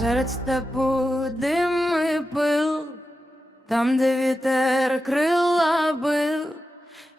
Серед степу дим і пил, там, де вітер крила бив,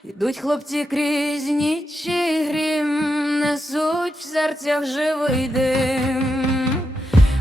Ідуть хлопці крізь ніч і грім, несуть в серцях живий дим,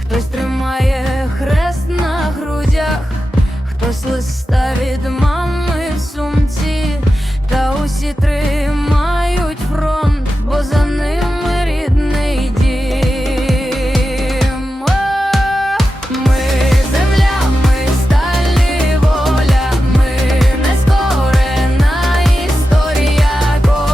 хтось тримає хрест на грудях, хтось листа відма.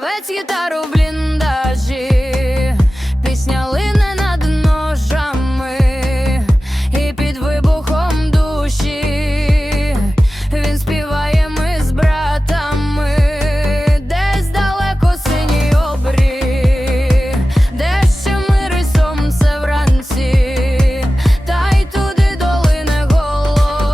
Давайте гітару, блин.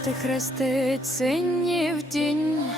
Мати хрестить синів тінь,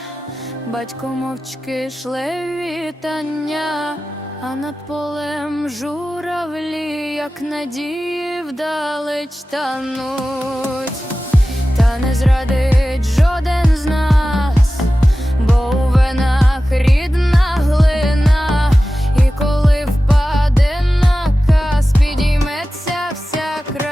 батько мовчки шле вітання, а над полем журавлі, як надії вдалеч тануть.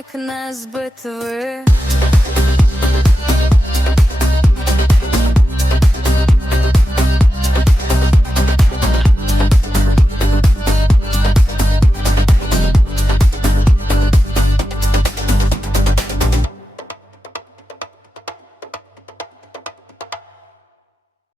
зникне з битви.